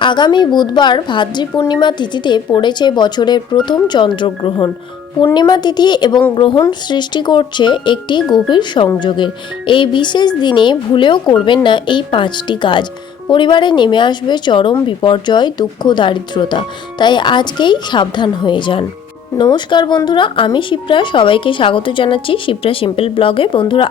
আগামী বুধবার ভাদ্রী পূর্ণিমা তিথিতে পড়েছে বছরের প্রথম চন্দ্রগ্রহণ। পূর্ণিমা তিথি এবং গ্রহণ সৃষ্টি করছে একটি গভীর সংযোগের। এই বিশেষ দিনে ভুলেও করবেন না এই পাঁচটি কাজ। পরিবারে নেমে আসবে চরম বিপর্যয়, দুঃখ, দারিদ্রতা। তাই আজকেই সাবধান হয়ে যান। নমস্কার বন্ধুরা, আমি শিপ্রা। সবাইকে স্বাগত জানাচ্ছি শিপ্রা সিম্পল ব্লগে। বন্ধুরা,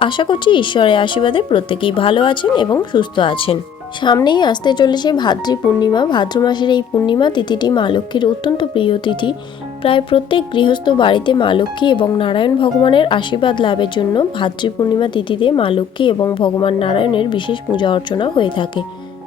আশা করছি ঈশ্বরের আশীর্বাদে প্রত্যেকেই ভালো আছেন এবং সুস্থ আছেন। সামনেই আসতে চলেছে ভাদ্রী পূর্ণিমা। ভাদ্র মাসের এই পূর্ণিমা তিথিটি মা লক্ষ্মীর অত্যন্ত প্রিয় তিথি। প্রায় প্রত্যেক গৃহস্থ বাড়িতে মা লক্ষ্মী এবং নারায়ণ ভগবানের আশীর্বাদ লাভের জন্য ভাদ্রী পূর্ণিমা তিথিতে মা লক্ষ্মী এবং ভগবান নারায়ণের বিশেষ পূজা অর্চনা হয়ে থাকে।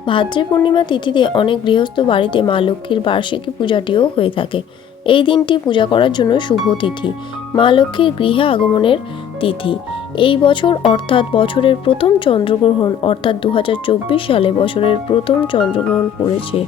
ভাদ্রী পূর্ণিমা তিথিতে অনেক গৃহস্থ বাড়িতে মা লক্ষ্মীর বার্ষিকী পূজাটিও হয়ে থাকে। এই দিনটি পূজা করার জন্য শুভ তিথি, মা লক্ষ্মীর গৃহে আগমনের তিথি। এই বছর অর্থাৎ বছরের প্রথম চন্দ্রগ্রহণ অর্থাৎ দু হাজার চব্বিশ সালে বছরের প্রথম চন্দ্রগ্রহণ পড়েছে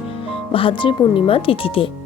ভাদ্রী পূর্ণিমা তিথিতে।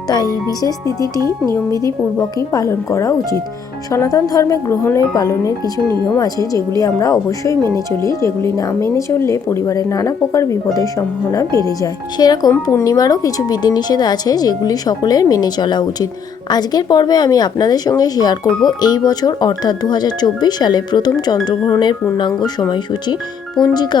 তাই বিশেষ তিথিটি নিয়মবিধি পূর্বকই পালন করা উচিত। সনাতন ধর্মে গ্রহণের পালনের কিছু নিয়ম আছে, যেগুলি আমরা অবশ্যই মেনে চলি, যেগুলি না মেনে চললে পরিবারের নানা প্রকার বিপদের সম্ভাবনা বেড়ে যায়। সেরকম পূর্ণিমারও কিছু বিধিনিষেধ আছে, যেগুলি সকলের মেনে চলা উচিত। আজকের পর্বে আমি আপনাদের সঙ্গে শেয়ার করব এই বছর, অর্থাৎ দু হাজার চব্বিশ সালে প্রথম চন্দ্রগ্রহণের পূর্ণাঙ্গ সময়সূচি পঞ্জিকা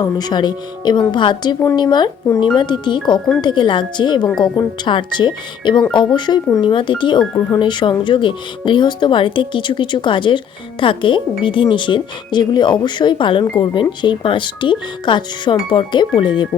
অনুসারে এবং ভাদ্রী পূর্ণিমার পূর্ণিমা তিথি কখন থেকে লাগছে এবং কখন ছাড়ছে এবং অবশ্যই পূর্ণিমা তিথি ও গ্রহণের সংযোগে গৃহস্থ বাড়িতে কিছু কিছু কাজের থাকে বিধিনিষেধ, যেগুলি অবশ্যই পালন করবেন, সেই পাঁচটি কাজ সম্পর্কে বলে দেব,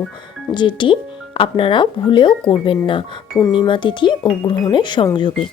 যেটি আপনারা ভুলেও করবেন না, পূর্ণিমা তিথি ও গ্রহণের সংযোগে।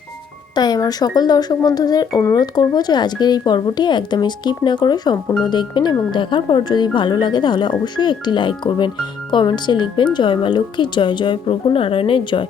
তাই আমার সকল দর্শক বন্ধুদের অনুরোধ করব যে আজকের এই পর্বটি একদমই স্কিপ না করে সম্পূর্ণ দেখবেন এবং দেখার পর যদি ভালো লাগে তাহলে অবশ্যই একটি লাইক করবেন। কমেন্টসে লিখবেন, জয় মা লক্ষ্মীর জয় জয় প্রভু নারায়ণের জয়।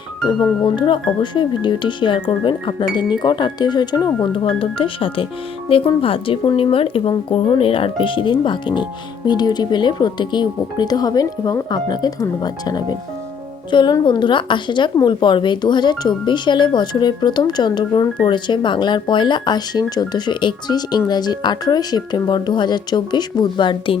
এবং বন্ধুরা অবশ্যই ভিডিওটি শেয়ার করবেন আপনাদের নিকট আত্মীয় স্বজন ও বন্ধুবান্ধবদের সাথে। দেখুন ভাদ্রী পূর্ণিমার এবং গ্রহণের আর বেশি দিন বাকি নেই। ভিডিওটি পেলে প্রত্যেকেই উপকৃত হবেন এবং আপনাকে ধন্যবাদ জানাবেন। চলুন বন্ধুরা, আসা যাক মূল পর্বে। দু হাজার চব্বিশ সালে বছরের প্রথম চন্দ্রগ্রহণ পড়েছে বাংলার পয়লা আশ্বিন চোদ্দোশো একত্রিশ ইংরাজির আঠেরোই সেপ্টেম্বর দু হাজার চব্বিশ বুধবার দিন।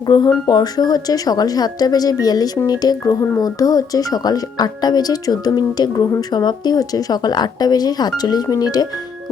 গ্রহণ স্পর্শ হচ্ছে সকাল সাতটা বেজে বিয়াল্লিশ মিনিটে, গ্রহণ মধ্য হচ্ছে সকাল আটটা বেজে চোদ্দ মিনিটে, গ্রহণ সমাপ্তি হচ্ছে সকাল আটটা বেজে সাতচল্লিশ মিনিটে,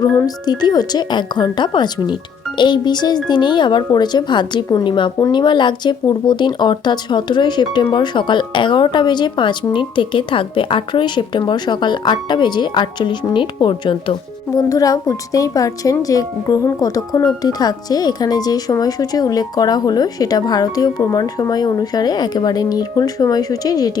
গ্রহণ স্থিতি হচ্ছে এক ঘণ্টা পাঁচ মিনিট। এই বিশেষ দিনেই আবার পড়েছে ভাদ্রী পূর্ণিমা। পূর্ণিমা লাগছে পূর্ব দিন, অর্থাৎ সতেরোই সেপ্টেম্বর সকাল এগারোটা বেজে পাঁচ মিনিট থেকে থাকবে আঠেরোই সেপ্টেম্বর সকাল আটটা বেজে আটচল্লিশ মিনিট পর্যন্ত। বন্ধুরা, বুঝতেই পারছেন যে গ্রহণ কতক্ষণ অবধি থাকছে, এখানে যে সময়সূচি উল্লেখ করা হলো সেটা ভারতীয় প্রমাণ সময় অনুসারে একেবারে নির্ভুল সময়সূচি, যেটি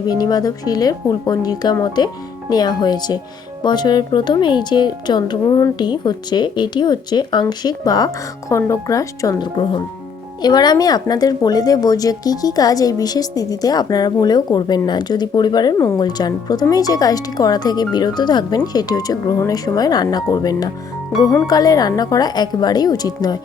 বেনিমাধব শীলের ফুল পঞ্জিকা মতে নেওয়া হয়েছে। বছরের প্রথম এই যে চন্দ্রগ্রহণটি হচ্ছে এটি হচ্ছে আংশিক বা খণ্ডগ্রাস চন্দ্রগ্রহণ। এবার আমি আপনাদের বলে দেব যে কি কি কাজ এই বিশেষ তিথিতে আপনারা ভুলেও করবেন না। যদি পরিবারের মঙ্গল চান, প্রথমেই যে কাজটি করা থেকে বিরত থাকবেন সেটি হচ্ছে গ্রহণের সময় রান্না করবেন না। গ্রহণকালে রান্না করা একেবারেই উচিত নয়।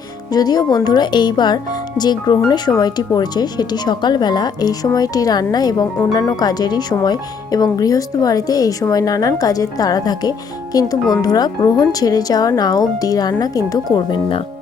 যদিও বন্ধুরা, এইবার যে গ্রহণের সময়টি পড়েছে সেটি সকালবেলা, এই সময়টি রান্না এবং অন্যান্য কাজেরই সময় এবং গৃহস্থ বাড়িতে এই সময় নানান কাজের তাড়া থাকে। কিন্তু বন্ধুরা, গ্রহণ ছেড়ে যাওয়া না অবধি রান্না কিন্তু করবেন না।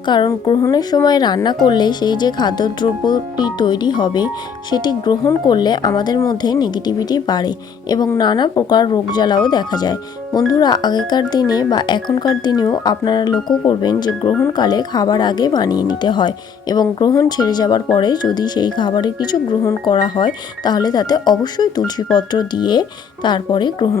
কারণ গ্রহণের সময় রান্না করলে সেই যে খাদ্যদ্রব্যটি তৈরি হবে, সেটি গ্রহণ করলে আমাদের মধ্যে নেগেটিভিটি বাড়ে এবং নানা প্রকার রোগ জ্বালাও দেখা যায়। বন্ধুরা, আগেকার দিনে বা এখনকার দিনেও আপনারা লক্ষ্য করবেন যে গ্রহণকালে খাবার আগে বানিয়ে নিতে হয় এবং গ্রহণ ছেড়ে যাওয়ার পরে যদি সেই খাবারে কিছু গ্রহণ করা হয়, তাহলে তাতে অবশ্যই তুলসীপত্র দিয়ে তারপরে গ্রহণ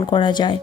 করা যায়।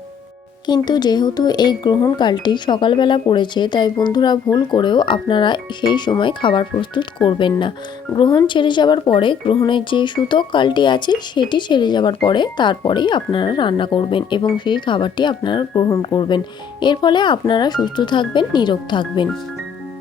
কিন্তু যেহেতু এই গ্রহণকালটি সকালবেলা পড়েছে, তাই বন্ধুরা ভুল করেও আপনারা সেই সময় খাবার প্রস্তুত করবেন না। গ্রহণ ছেড়ে যাওয়ার পরে, গ্রহণের যে সূতক কালটি আছে, সেটি ছেড়ে যাওয়ার পরে তারপরেই আপনারা রান্না করবেন এবং সেই খাবারটি আপনারা গ্রহণ করবেন। এর ফলে আপনারা সুস্থ থাকবেন, নিরোগ থাকবেন।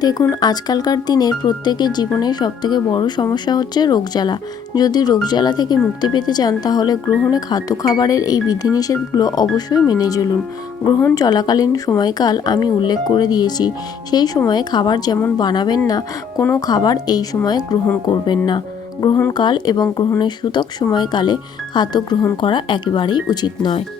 দেখুন, আজকালকার দিনের প্রত্যেকের জীবনের সবথেকে বড় সমস্যা হচ্ছে রোগ জ্বালা। যদি রোগ জ্বালা থেকে মুক্তি পেতে চান, তাহলে গ্রহণে খাদ্য খাবারের এই বিধিনিষেধগুলো অবশ্যই মেনে চলুন। গ্রহণ চলাকালীন সময়কাল আমি উল্লেখ করে দিয়েছি। সেই সময়ে খাবার যেমন বানাবেন না, কোনো খাবার এই সময়ে গ্রহণ করবেন না। গ্রহণকাল এবং গ্রহণের সূতক সময়কালে খাদ্য গ্রহণ করা একেবারেই উচিত নয়।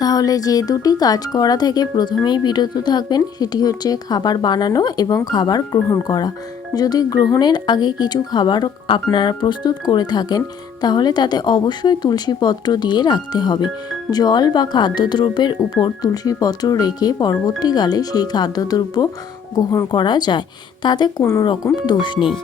তাহলে যে দুটি কাজ করা থেকে প্রথমেই বিরত থাকবেন সেটি হচ্ছে খাবার বানানো এবং খাবার গ্রহণ করা। যদি গ্রহণের আগে কিছু খাবার আপনারা প্রস্তুত করে থাকেন, তাহলে তাতে অবশ্যই তুলসী পত্র দিয়ে রাখতে হবে। জল বা খাদ্যদ্রব্যের উপর তুলসী পত্র রেখে পরবর্তীকালে সেই খাদ্যদ্রব্য গ্রহণ করা যায়। তাতে কোনো রকম দোষ নেই।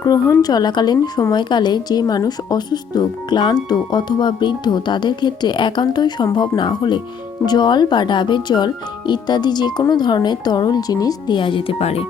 গ্রহণ চলাকালীন সময়কালে যে মানুষ অসুস্থ, ক্লান্ত অথবা বৃদ্ধ তাদের ক্ষেত্রে একান্তই সম্ভব না হলে জল বা ডাবের জল ইত্যাদি যে কোনো ধরনের তরল জিনিস দেয়া যেতে পারে।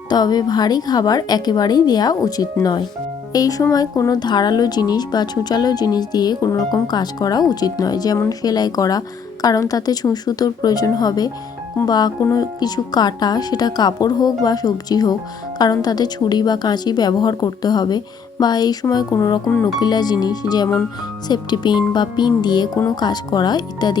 তবে ভারী খাবার একেবারেই দেয়া উচিত নয়। এই সময় কোনো ধারালো জিনিস বা ছুঁচালো জিনিস দিয়ে কোনো রকম কাজ করা উচিত নয়। যেমন সেলাই করা, কারণ তাতে ছুঁচসুতোর প্রয়োজন হবে। বা কোনো কিছু কাটা, সেটা কাপড় হোক বা সবজি হোক, কারণ তাতে ছুরি বা কাঁচি ব্যবহার করতে হবে বা এই সময় কোনো রকম নকিলা জিনিস যেমন সেফটি পিন বা পিন দিয়ে কোনো কাজ করা, ইত্যাদি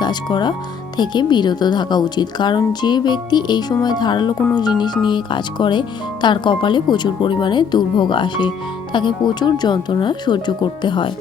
কাজ করা থেকে বিরত থাকা উচিত। কারণ যে ব্যক্তি এই সময় ধারালো কোনো জিনিস নিয়ে কাজ করে, তার কপালে প্রচুর পরিমাণে দুর্ভোগ আসে। তাকে প্রচুর যন্ত্রণা সহ্য করতে হয়।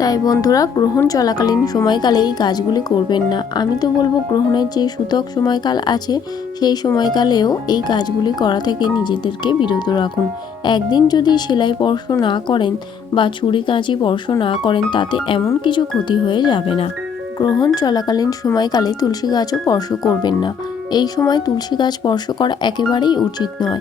তাই বন্ধুরা গ্রহণ চলাকালীন সময়কালে এই কাজগুলি করবেন না। আমি তো বলব গ্রহণের যে সূতক সময়কাল আছে, সেই সময়কালেও এই কাজগুলি করা থেকে নিজেদেরকে বিরত রাখুন। একদিন যদি সেলাই স্পর্শ না করেন বা ছুরি কাঁচি স্পর্শ না করেন, তাতে এমন কিছু ক্ষতি হয়ে যাবে না। গ্রহণ চলাকালীন সময়কালে তুলসী গাছও স্পর্শ করবেন না। এই সময় তুলসী গাছ স্পর্শ করা একেবারেই উচিত নয়।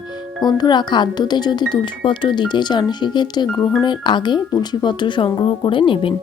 বন্ধুরা, খাদ্যতে যদি তুলসীপত্র দিতে চান, সেক্ষেত্রে গ্রহণের আগে তুলসীপত্র সংগ্রহ করে নেবেন।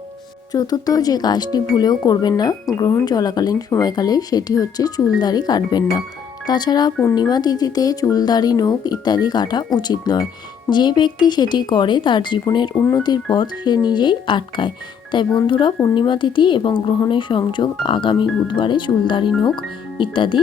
চতুর্থ, যে কাজটি ভুলেও করবেন না, গ্রহণ চলাকালীন সময়কালে সেটি হচ্ছে চুলদাড়ি কাটবেন না। তাছাড়া পূর্ণিমা তিথিতে চুলদাড়ি, নখ ইত্যাদি কাটা উচিত নয়। যে ব্যক্তি সেটি করে, তার জীবনের উন্নতির পথ সে নিজেই আটকায়। তাই বন্ধুরা পূর্ণিমা তিথি এবং গ্রহণের সংযোগ আগামী বুধবারে চুলদারি নখ ইত্যাদি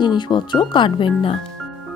জিনিসপত্র কাটবেন না।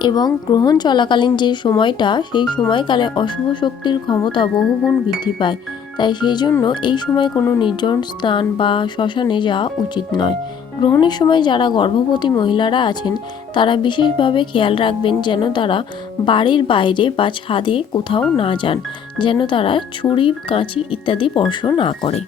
এবং গ্রহণ চলাকালীন যে সময়টা, সেই সময়কালে অশুভ শক্তির ক্ষমতা বহুগুণ বৃদ্ধি পায়। তাই সেই জন্য এই সময় কোনো নির্জন স্থান বা শ্মশানে যাওয়া উচিত নয়। গ্রহণের সময় যারা গর্ভবতী মহিলারা আছেন, তারা বিশেষভাবে খেয়াল রাখবেন যেন তারা বাড়ির বাইরে বা ছাদে কোথাও না যান, যেন তারা ছুরি, কাঁচি ইত্যাদি স্পর্শ না করে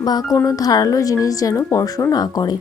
বা কোনো ধারালো জিনিস যেন স্পর্শ না করে।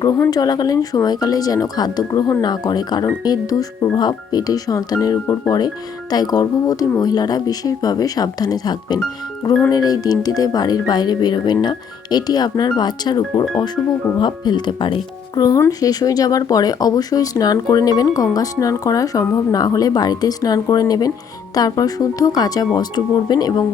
গ্রহণ চলাকালীন সময়কালে যেন খাদ্য গ্রহণ না করে, কারণ এর দুষ্প্রভাব পেটের সন্তানের উপর পড়ে, তাই গর্ভবতী মহিলারা বিশেষভাবে সাবধানে থাকবেন। গ্রহণের এই দিনটিতে বাড়ির বাইরে বেরোবেন না, এটি আপনার বাচ্চার উপর অশুভ প্রভাব ফেলতে পারে। গ্রহণ শেষ হয়ে যাবার পরে অবশ্যই স্নান করে নেবেন, গঙ্গা স্নান করা সম্ভব না হলে বাড়িতে স্নান করে নেবেন, তারপর শুদ্ধ কাঁচা বস্ত্র পরবেন এবং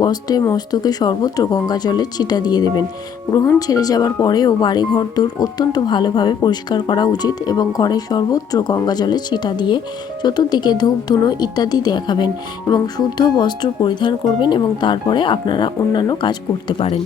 বস্ত্রে মস্তকে সর্বত্র গঙ্গা জলের ছিটা দিয়ে দেবেন। গ্রহণ ছেড়ে যাবার পরেও বাড়ি ঘর দূর অত্যন্ত ভালোভাবে পরিষ্কার করা উচিত এবং ঘরের সর্বত্র গঙ্গা জলের ছিটা দিয়ে চতুর্দিকে ধূপ, ধুনো ইত্যাদি দেখাবেন এবং শুদ্ধ বস্ত্র পরিধান করবেন এবং তারপরে আপনারা অন্যান্য কাজ করতে পারেন।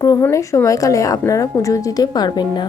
গ্রহণের সময়কালে আপনারা পুজো দিতে পারবেন না।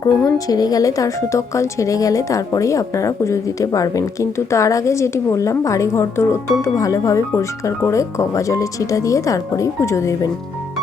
গ্রহণ ছেড়ে গেলে তার সূতককাল ছেড়ে গেলে তারপরেই আপনারা পুজো দিতে পারবেন। কিন্তু তার আগে যেটি বললাম বাড়ি ঘর দোর অত্যন্ত ভালোভাবে পরিষ্কার করে গঙ্গা জলের ছিটা দিয়ে তারপরেই পুজো দেবেন।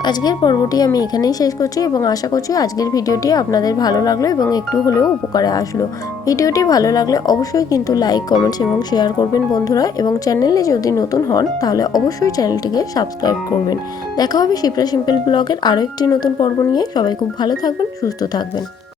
আজকের পর্বটি আমি এখানেই শেষ করছি এবং আশা করছি আজকের ভিডিওটি আপনাদের ভালো লাগল এবং একটু হলেও উপকারে আসলো। ভিডিওটি ভালো লাগলে অবশ্যই কিন্তু লাইক, কমেন্টস এবং শেয়ার করবেন বন্ধুরা এবং চ্যানেলে যদি নতুন হন তাহলে অবশ্যই চ্যানেলটিকে সাবস্ক্রাইব করবেন। দেখা হবে শিপ্রা সিম্পল ব্লগের আরও একটি নতুন পর্ব নিয়ে। সবাই খুব ভালো থাকবেন, সুস্থ থাকবেন।